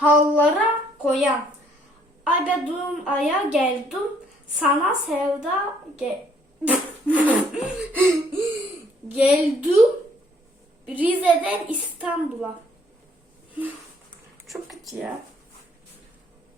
hallara koyan. Aybedum aya geldim sana sevda ge geldim Rize'den İstanbul'a. Çok kötü ya.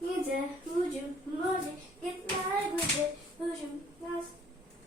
Gece, ucum, ucum, gitme gece, ucum, naz.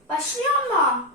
Başlıyor mu?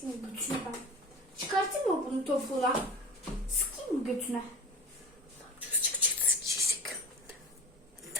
Şimdi götüne ben. Çıkartayım mı bunu topuğuna? Sıkayım mı götüne?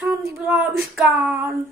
Tam bir üçgen.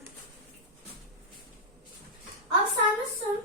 Abi sen nasılsın?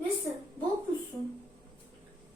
Nesin? Bok musun?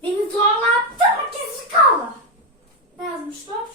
Beni zorlattırma gerizekalı. Ne yazmışlar?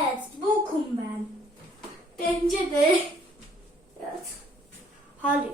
Evet, bokum ben. Bence de. Evet. Hayır.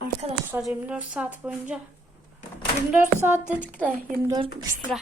Arkadaşlar 24 saat boyunca 24 saat dedik de 24 süre.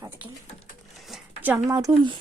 Hadi gelin. Canlarım.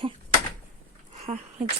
Ha, hadi.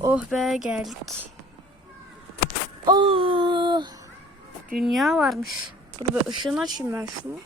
Oh be geldik. Oh. Dünya varmış. Dur bir ışığını açayım ben şunu.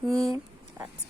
Hmm, Evet.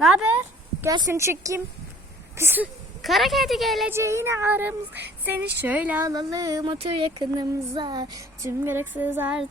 Ne haber? Gel seni çekeyim. Kara kedi geleceğine aramız. Seni şöyle alalım otur yakınımıza. Tüm gereksiz art.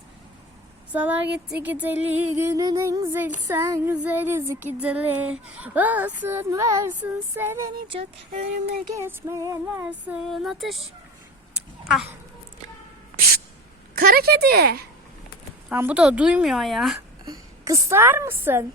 Zalar gitti gideli günün en güzel sen güzeliz gideli. Olsun varsın seveni çok önüme geçmeyen varsın ateş. Ah. Pişt. Kara kedi. Lan bu da duymuyor ya. Kısar mısın?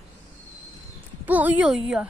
Bu uyuyor uyuyor.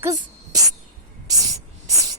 Kız pis, pis, pis.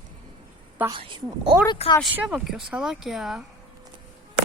Bak şimdi oraya karşıya bakıyor salak ya.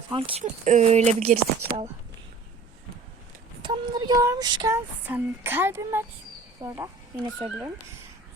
Sanki öyle bir gerizekalı. Tamları görmüşken sen kalbime sonra yine söylüyorum.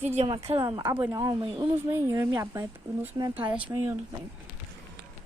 Videoma kanalıma abone olmayı unutmayın. Yorum yapmayı unutmayın. Paylaşmayı unutmayın.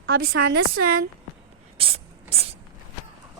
Abi sen nesin? Pis, pis.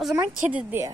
O zaman kedi diye.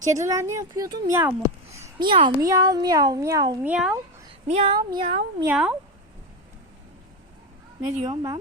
Kediler ne yapıyordu? Miyav mı? Miyav miyav miyav miyav miyav. Miyav miyav miyav. Ne diyorum ben?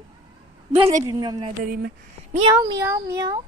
Ben de bilmiyorum ne dediğimi. Miyav miyav miyav.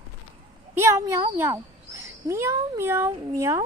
Miyav miyav miyav. Miyav miyav miyav.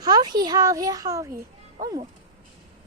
Havhi havhi havhi. O mu?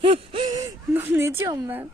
ne diyorum ben?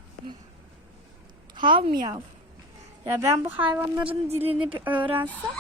Hav miyav. Ya ben bu hayvanların dilini bir öğrensem.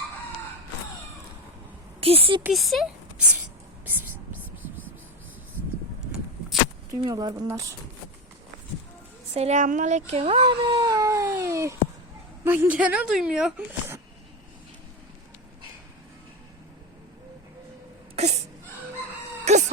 Pisi pisi. Pis, pis, pis, pis. Duymuyorlar bunlar. Selamünaleyküm. Abi. Ben gene duymuyor. Kız.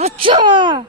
Açma.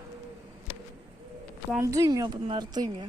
Lan duymuyor bunlar duymuyor.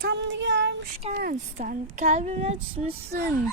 Tam da görmüşken sen kalbime düşmüşsün.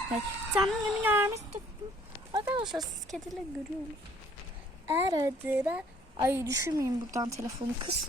Tam da görmüştüm. Arkadaşlar siz kediler görüyor musunuz? Aradıra. Ay düşürmeyeyim buradan telefonu kız.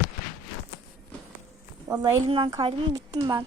Vallahi elimden kaydım gittim ben.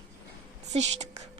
Sıçtık.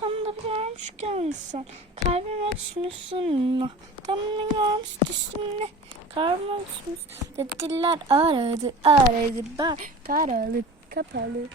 Da görmüşken sen kalbime düşmüşsün. Da görmüşsün ne? Kalbime düşmüş. Dediler aradı aradı bak karalı kapalı.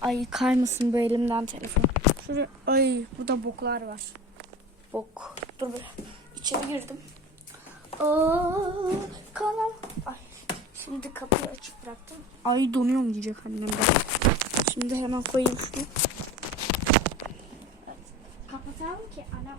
Ay kaymasın bu elimden telefon. Şuraya, ay burada boklar var. Bok. Dur bir. İçeri girdim. Aa, kanal. Ay. Şimdi kapıyı açık bıraktım. Ay donuyorum diyecek annem de. Şimdi hemen koyayım şunu. Evet. Kapatalım ki annem.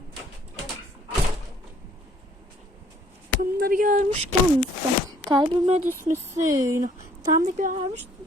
Bunları görmüşken sen kalbime düşmüşsün. Tam da görmüştüm.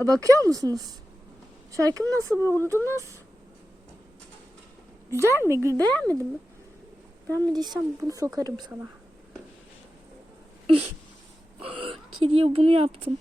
Aa, Bakıyor musunuz? Şarkımı nasıl buldunuz? Güzel mi? Gül beğenmedin mi? Beğenmediysem bunu sokarım sana. Kediye bunu yaptım.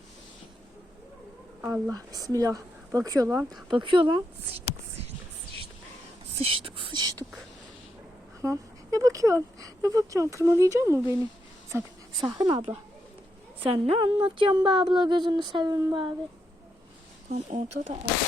Allah bismillah. Bakıyor lan. Bakıyor lan. Sıçtık. Sıçtık sıçtık. Lan ne bakıyorsun? Ne bakıyorsun? Tırmalayacak mı beni? Sakın. Sakın abla. Sen ne anlatacaksın be abla gözünü seveyim be abi. Lan ortada erkek.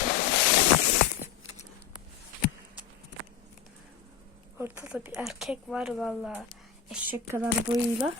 Ortada bir erkek var vallahi. Eşek kadar boyuyla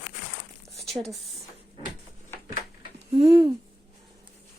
sıçarız. Hmm.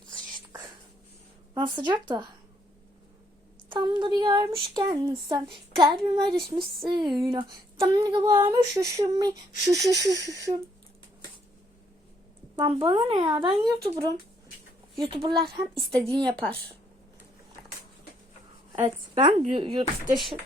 Sıçtık. Lan sıcak da. Tam da bir görmüşken sen kalbime düşmüşsün. o. Tam da varmış şuşum şu şu şu şu şu. Lan bana ne ya ben YouTuber'ım. YouTuber'lar hem istediğini yapar. Evet ben cesur,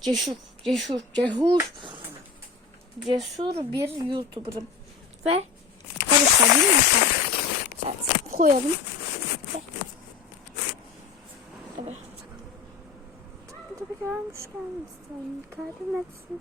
cesur, cesur, cesur, bir YouTuber'ım. Ve mi? Evet koyalım. Ve- Evet. Görmüşken sen kalbim etsin.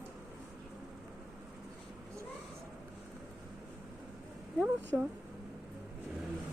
Ne bakıyorsun?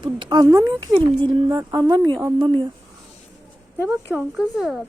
Bu anlamıyor ki benim dilimden. Anlamıyor, anlamıyor. Ne bakıyorsun kızım?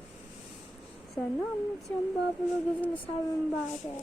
Sen ne anlatıyorsun babana gözünü seveyim bari.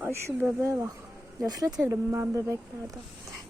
Ay şu bebeğe bak. Nefret ederim ben bebeklerden.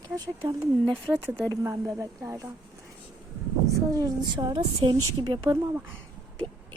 Gerçekten de nefret ederim ben bebeklerden. Sadece dışarıda sevmiş gibi yaparım ama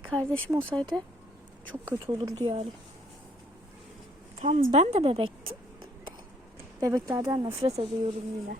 kardeşim olsaydı çok kötü olurdu yani. Tamam ben de bebektim. Bebeklerden nefret ediyorum yine.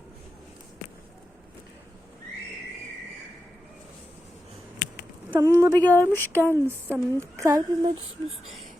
Tamamları görmüşken sen kalbime düşmüş.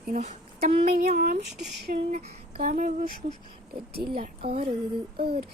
Yine tam beni yarmış düşünle kalbime düşmüş. Dediler ağır ağır ağır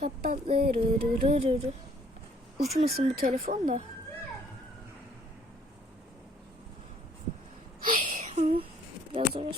kapatları Uçmasın bu telefon da. Ay, uğraş.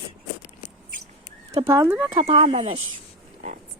Kapandı mı? Kapanmamış. Evet.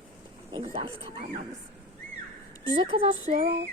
Ne güzel kapanmamış. Yüze kadar suya var.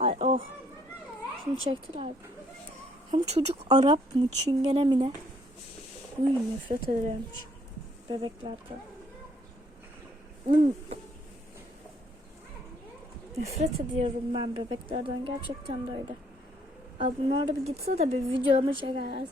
Ay oh. Şunu çektiler. Hem çocuk Arap mı Çingene mi ne? Uy nefret ederimmiş. Bebeklerden. Uy. Nefret ediyorum ben bebeklerden. Gerçekten de öyle. Abi bunlar da bir gitse de bir videomu çeker.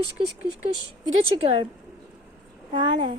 Kış kış kış kış. Video çekiyorum. Yani.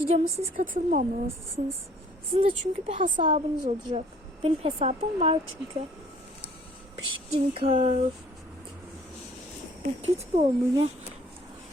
Videoma siz katılmamalısınız. Sizin de çünkü bir hesabınız olacak. Benim hesabım var çünkü. Pişkinka. Bu pitbull mu ne?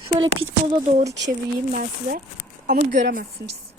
Şöyle pitbull'a doğru çevireyim ben size. Ama göremezsiniz.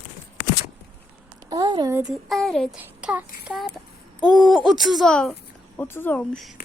Aradı aradı kakada. Oo 30 al. 30 olmuş.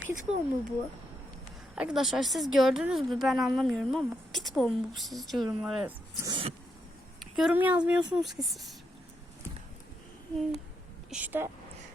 Pitbull mu bu? Arkadaşlar siz gördünüz mü ben anlamıyorum ama pitbull mu siz yorumlara. Yorum yazmıyorsunuz ki siz. Hmm, İşte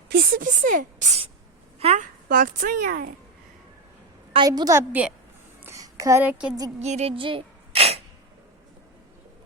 pisi pisi. Pis. Ha? Baktın yani. Ay bu da bir kara kedi girici.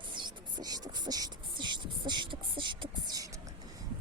Sıçtık sıçtık sıçtık sıçtık sıçtık sıçtık sıçtık.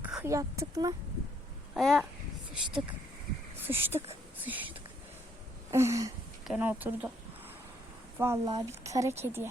Kıh Yaptık mı? Aya sıçtık. Sıçtık sıçtık. Gene oturdu. Vallahi bir kara kediye.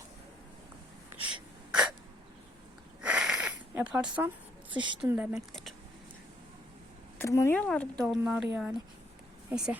Yaparsan sıçtın demektir. Tırmanıyorlar bir de onlar yani. Neyse.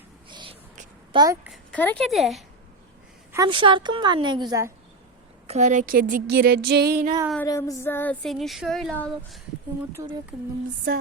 Bak kara kedi. Hem şarkım var ne güzel. Kara kedi gireceğine aramıza Seni şöyle al Otur yakınımıza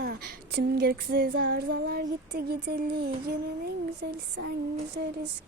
Tüm gereksiz arızalar gitti gideli Günün en güzeli sen güzeliz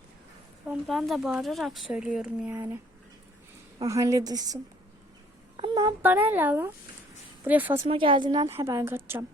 ben, ben de bağırarak söylüyorum yani Mahalle duysun Ama bana lan Buraya Fatma geldiğinden hemen kaçacağım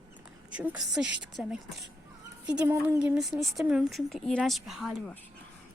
Çünkü sıçtık demektir Videom onun girmesini istemiyorum çünkü iğrenç bir hali var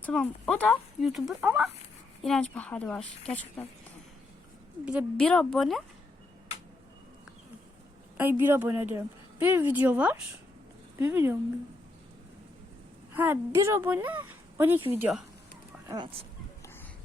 Tamam o da YouTuber ama iğrenç bir hali var gerçekten. Bir de bir abone ay bir abone diyorum. Bir video var. Bir video mu? Ha bir abone 12 video. Evet.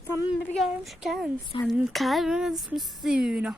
Tam bir görmüşken sen kalbime düşmüşsün.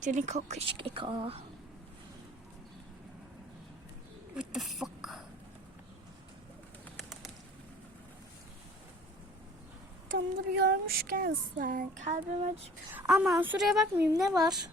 Seni kokuş keko. What the fuck? Tam da bir görmüşken sen kalbime düş... Aman süreye bakmayayım ne var?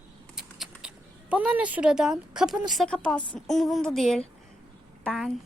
Bana ne süreden? Kapanırsa kapansın. Umurumda değil. Ben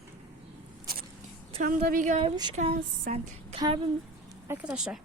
tam da bir görmüşken sen kalbim... Arkadaşlar.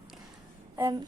em,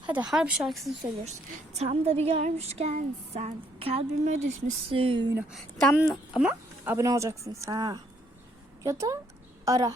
hadi harbi şarkısını söylüyoruz. Tam da bir görmüşken sen kalbime düşmüşsün. Tam ama abone olacaksın ha. Ya da ara.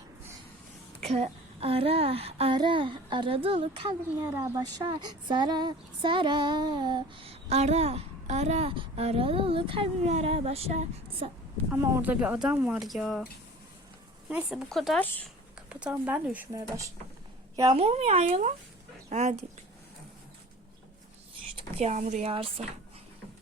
Ka- ara ara ara dolu kalbim yara başa zara zara ara ara aralı kalbim ara başa sa- ama orada bir adam var ya. Neyse bu kadar. Kapatalım ben de üşümeye başladım. Yağmur mu yağıyor lan? Hadi. Sıçtık yağmur yağarsa.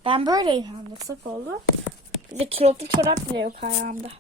Ben böyleyim hem de sak oldu. Bir de kilotlu çorap bile yok ayağımda.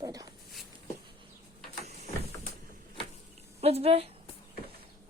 Böyle. Hadi be.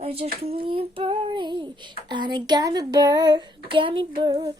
I just need a birdie and I got me bird, got me bird.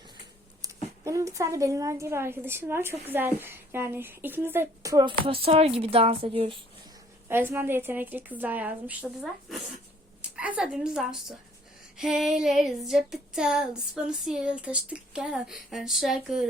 Benim bir tane Belinay diye bir arkadaşım var. Çok güzel. Yani ikimiz de profesör gibi dans ediyoruz. Öğretmen de yetenekli kızlar yazmıştı bize. En sevdiğimiz danstı. Hey ladies, shake it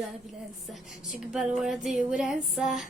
up, dancer. Shake it better what I do with dancer.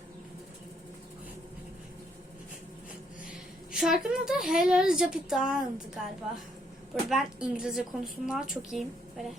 Şarkının adı Hey ladies, galiba. Burada ben İngilizce konusunda çok iyiyim. Böyle.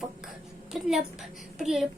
Fuck? Blip, blip,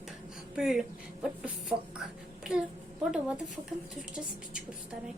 blip. What the fuck? Blip. Bu arada what the fuck'ın Türkçesi piç kurusu demek.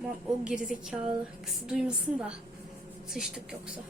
Aman o gerizekalı kızı duymasın da sıçtık yoksa.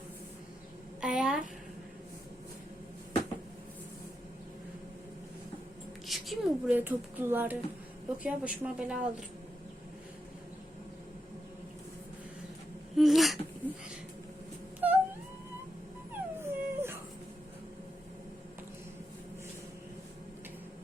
Eğer çıkayım mı buraya topukluları? Yok ya başıma bela alır.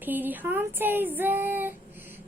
Perihan teyze.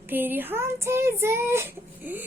Perihan teyze.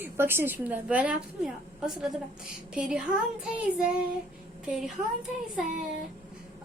Bak şimdi şimdi böyle yaptım ya. O sırada ben Perihan teyze. Perihan teyze.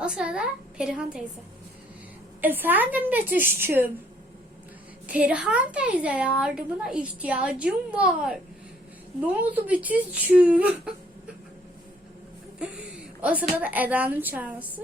O sırada Perihan teyze. Efendim Betüş'cüğüm. Perihan teyze yardımına ihtiyacım var. Ne oldu Betüş'cüğüm? o sırada Eda'nın çağırması.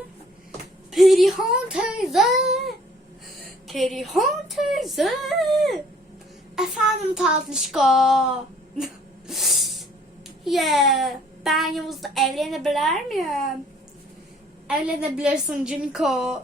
Perihan teyze. Perihan teyze. Efendim tatlışko. yeah. Ben Yavuz'la evlenebilir miyim? Evlenebilirsin Cimko.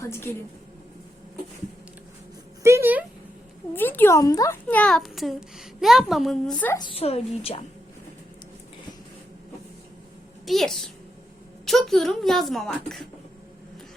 Hadi gelin. Benim videomda ne yaptı? Ne yapmamızı söyleyeceğim. Bir. Çok yorum yazmamak.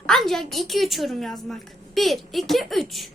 Ancak 2-3 yorum yazmak. 1, 2, 3.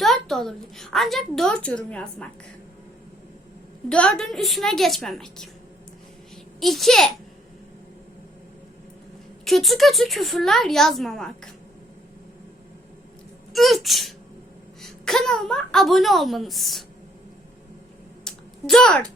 4 de olabilir. Ancak 4 yorum yazmak. 4'ün üstüne geçmemek. 2. Kötü kötü küfürler yazmamak. 3. Kanalıma abone olmanız. 4.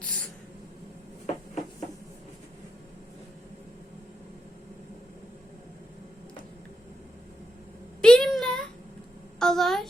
alay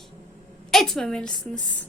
etmemelisiniz.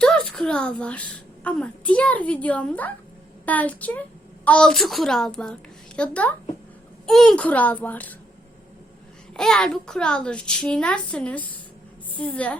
Dört kural var. Ama diğer videomda belki altı kural var. Ya da on kural var. Eğer bu kuralları çiğnerseniz size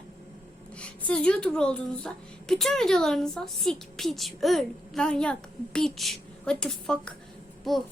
siz YouTuber olduğunuzda bütün videolarınıza sik, piç, öl, lan yak, bitch, what the fuck bu.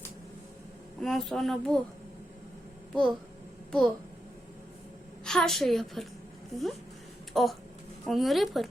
Ondan sonra bu bu, bu. Her şeyi yaparım. Hı hı. Oh, onları yaparım.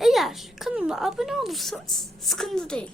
Eğer kanalıma abone olursanız sıkıntı değil.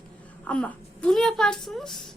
Ama bunu yaparsanız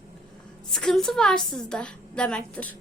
sıkıntı var sizde demektir.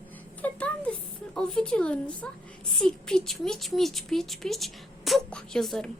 Ve ben de sizin o videolarınıza sik piç miç miç piç piç puk yazarım.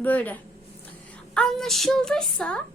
Böyle. Anlaşıldıysa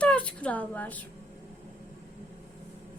dört kural var.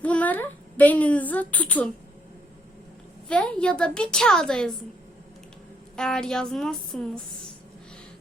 Bunları beyninize tutun. Ve ya da bir kağıda yazın. Eğer yazmazsınız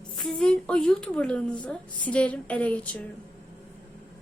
sizin o youtuberlığınızı silerim ele geçiririm.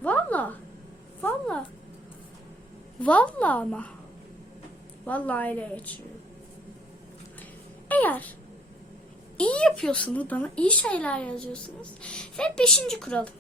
Valla. Valla. Valla ama. Vallahi ele geçiririm. Eğer iyi yapıyorsunuz bana iyi şeyler yazıyorsunuz ve beşinci kuralım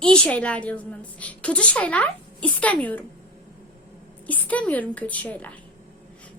iyi şeyler yazmanız. Kötü şeyler istemiyorum. İstemiyorum kötü şeyler.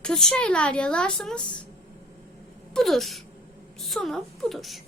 Kötü şeyler yazarsanız budur. Sonu budur.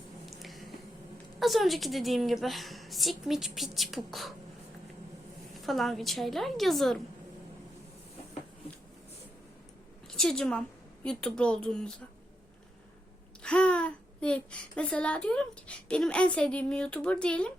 Az önceki dediğim gibi sikmiç piç puk falan bir şeyler yazarım. Hiç acımam YouTuber olduğumuza. Ha, değil. Mesela diyorum ki benim en sevdiğim YouTuber diyelim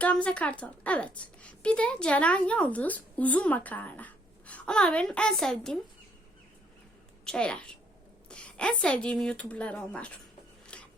Gamze Kartal. Evet. Bir de Ceren Yıldız uzun makarna. Onlar benim en sevdiğim şeyler. En sevdiğim YouTuber'lar onlar.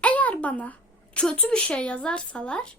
Eğer bana kötü bir şey yazarsalar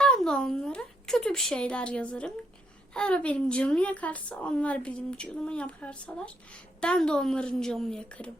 ben de onlara kötü bir şeyler yazarım. Eğer benim canımı yakarsa onlar benim canımı yakarsalar ben de onların canını yakarım.